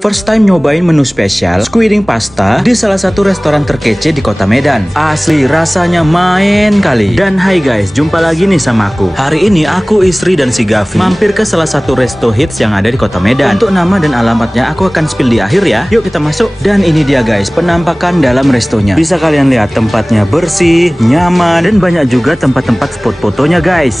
First time nyobain menu spesial squiding pasta di salah satu restoran terkece di kota Medan. Asli rasanya main kali. Dan hai guys, jumpa lagi nih sama aku. Hari ini aku, istri dan si Gavi mampir ke salah satu resto hits yang ada di kota Medan. Untuk nama dan alamatnya aku akan spill di akhir ya. Yuk kita masuk. Dan ini dia guys, penampakan dalam restonya. Bisa kalian lihat tempatnya bersih, nyaman, dan banyak juga tempat-tempat spot fotonya guys.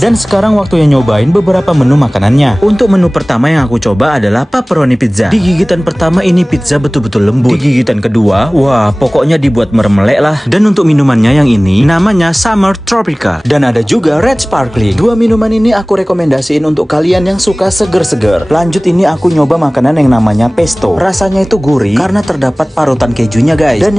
Dan sekarang waktunya nyobain beberapa menu makanannya. Untuk menu pertama yang aku coba adalah pepperoni pizza. Di gigitan pertama ini pizza betul-betul lembut. Di gigitan kedua, wah pokoknya dibuat meremelek lah. Dan untuk minumannya yang ini namanya Summer Tropica dan ada juga Red Sparkling. Dua minuman ini aku rekomendasiin untuk kalian yang suka seger-seger. Lanjut ini aku nyoba makanan yang namanya pesto. Rasanya itu gurih karena terdapat parutan kejunya guys. Dan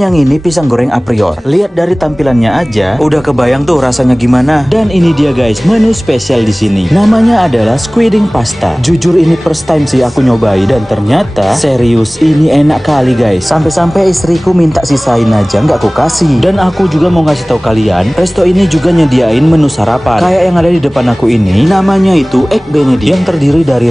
yang ini pisang goreng a prior. Lihat dari tampilannya aja, udah kebayang tuh rasanya gimana. Dan ini dia guys, menu spesial di sini. Namanya adalah squiding pasta. Jujur ini first time sih aku nyobain dan ternyata Serius, ini enak kali guys. Sampai-sampai istriku minta sisain aja nggak aku kasih. Dan aku juga mau kasih tahu kalian, resto ini juga nyediain menu sarapan. Kayak yang ada di depan aku ini, namanya itu Egg Benedict yang terdiri dari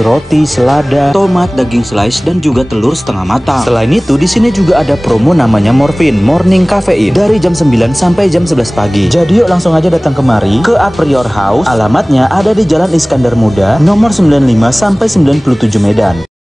roti, selada, tomat, daging slice dan juga telur setengah matang. Selain itu, di sini juga ada promo namanya Morphine Morning Caffeine dari jam 9 sampai jam 11 pagi. Jadi yuk langsung aja datang kemari ke A Prior House. Alamatnya ada di Jalan Iskandar Muda, nomor 95 sampai 97 Medan.